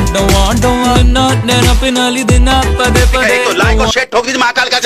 ಡವ್ವ ಡವ್ವ ನಿನ್ನ ನೆನಪಿನಲ್ಲಿ ದಿನ ಪದೇ ಪದೇ तो लाइक और शेयर ठोक दीजिए महाकाल का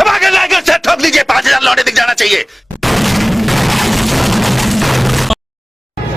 दबा के लाइक और शेयर ठोक दीजिए पांच हजार लौटे दिख जाना चाहिए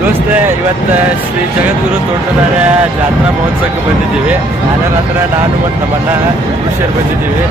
ದೋಸ್ತೆ ಇವತ್ತು ಶ್ರೀ ಜಗದ್ಗುರು ತೋಟದಾರ ಜಾತ್ರಾ ಮಹೋತ್ಸವಕ್ಕೆ ಬಂದಿದ್ದೀವಿ ನಾನೇ ಹತ್ರ ನಾನು ಮತ್ತು ನಮ್ಮ ಅಣ್ಣ ಖುಷಿಯರು ಬಂದಿದ್ದೀವಿ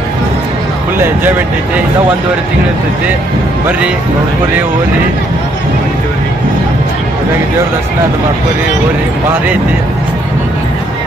ಫುಲ್ ಎಂಜಾಯ್ಮೆಂಟ್ ಐತಿ ಇನ್ನೂ ಒಂದೂವರೆ ತಿಂಗಳು ಇರ್ತೈತಿ ಬರ್ರಿ ನೋಡ್ಕೊರಿ ಹೋರಿ ಹಾಗಾಗಿ ದೇವ್ರ ದರ್ಶನ ಅದು ಮಾಡ್ಕೊರಿ ಹೋರಿ ಭಾರಿ ಐತಿ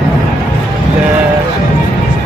ಮತ್ತೆ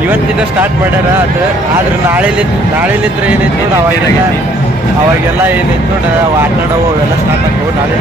ಇವತ್ತಿನ ಸ್ಟಾರ್ಟ್ ಮಾಡ್ಯಾರ ಅದು ಆದ್ರೆ ನಾಳೆಲಿ ನಾಳೆಲಿದ್ರೆ ಏನೈತಿ ನೋಡಿ ಅವಾಗೆಲ್ಲ ಅವಾಗೆಲ್ಲ ಏನೈತಿ ನೋಡಿ, ಅವು ಆಟ ಅವೆಲ್ಲ ಸ್ಟಾರ್ಟ್ ಆಗ್ತವೆ ನಾಳೆ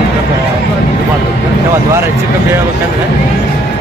ಇದು ಮಾಡ್ಬೇಕು. ಒಂದು ವಾರ ಹೆಚ್ಚು ಕಮ್ಮಿ ಹೇಳ್ಬೇಕಂದ್ರೆ.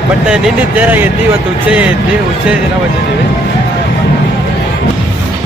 ಬಟ್ ನಿನ್ನೆ ತೇರಾಗೈತಿ ಇವತ್ತು ಉಚ್ಚೆ ಐತಿ ಉಚ್ಚೆ ದಿನ ಬಂದಿದ್ದೀವಿ.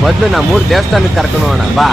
ಮೊದಲು ನಮ್ಮೂರು ದೇವಸ್ಥಾನಕ್ಕೆ ಕರ್ಕೊಂಡು ಹೋಗೋಣ, ಬಾ.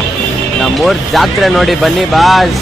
ನಮ್ಮೂರ್ ಜಾತ್ರೆ ನೋಡಿ ಬನ್ನಿ, ಬಾಸ್.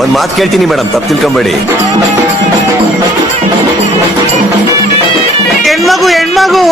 ಒಂದ್ ಮಾತು ಕೇಳ್ತೀನಿ ಮೇಡಮ್ ತಪ್ಪು ತಿಳ್ಕೊಂಬೇಡಿ ಹೆಣ್ಮಗು ಹೆಣ್ಮಗು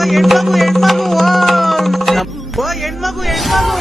ಹೆಣ್ಮಗು ಹೆಣ್ಮಗು ಓ ಹೆಣ್ಮಗು ಹೆಣ್ಮಗು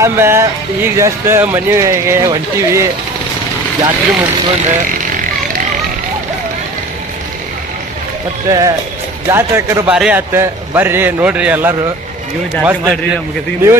ಬ್ಯಾಮ್ ಈಗ ಜಸ್ಟ್ ಮನೆಗೆ ಹೊಂಟೀವಿ. ಜಾತ್ರೆ ಮುಗಿಸ್ಕೊಂಡು. ಮತ್ತೆ ಜಾತ್ರೆಕರು ಭಾರಿ ಆತ. ಬರ್ರಿ ನೋಡ್ರಿ ಎಲ್ಲಾರು. ನೀವು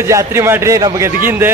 ಜಾತ್ರೆ ಮಾಡ್ರಿ ನಮ್ಗೆ ಎದಗಿಂದ.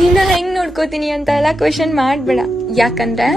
ನಿನ್ನ ಹೆಂಗ್ ನೋಡ್ಕೋತೀನಿ ಅಂತ ಎಲ್ಲ ಕ್ವೆಶನ್ ಮಾಡ್ಬೇಡ. ಯಾಕಂದ್ರೆ